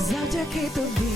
завдяки тобі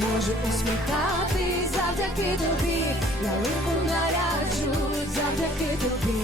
можу усміхатись, завдяки тобі, ялинку наряджу, завдяки тобі,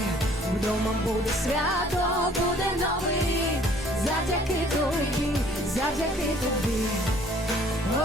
вдома буде свято, буде новий. Рік, завдяки тобі, завдяки тобі, о,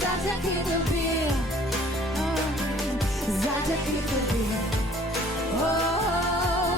завдяки тобі, завдяки тобі, о,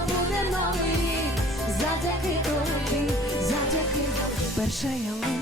буде новий. Рік, завдяки тобі, завдяки тобі. Перша ялинка,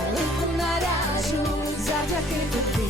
ялинку наряджу, завдяки тобі,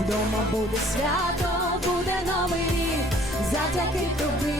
вдома буде свято, буде новий рік, завдяки тобі,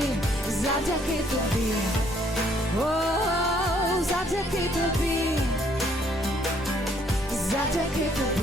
завдяки тобі, о, завдяки тобі, завдяки тобі,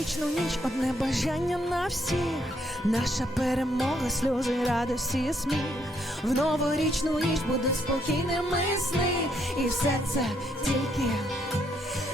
новорічну ніч одне бажання на всіх. Наша перемога, сльози, радості, і сміх. В новорічну ніч будуть спокійними сни. І все це тільки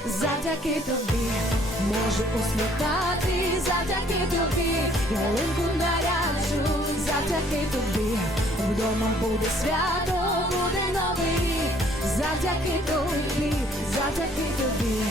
завдяки тобі. Можу усміхати, завдяки тобі. Ялинку наряджу, завдяки тобі. Вдома буде свято, буде новий рік. Завдяки тобі, завдяки тобі.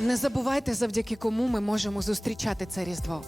Не забувайте, завдяки кому ми можемо зустрічати це Різдво.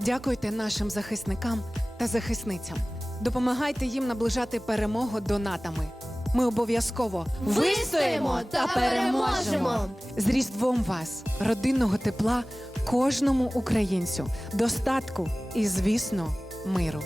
Дякуйте нашим захисникам та захисницям. Допомагайте їм наближати перемогу донатами. Ми обов'язково Вистоїмо та переможемо! з Різдвом вас, родинного тепла, кожному українцю, достатку і, звісно, миру.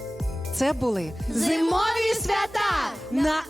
Це були Зимові свята на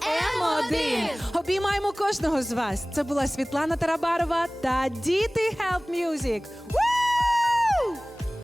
М1. Обіймаємо кожного з вас. Це була Світлана Тарабарова та діти Help Music. Woo!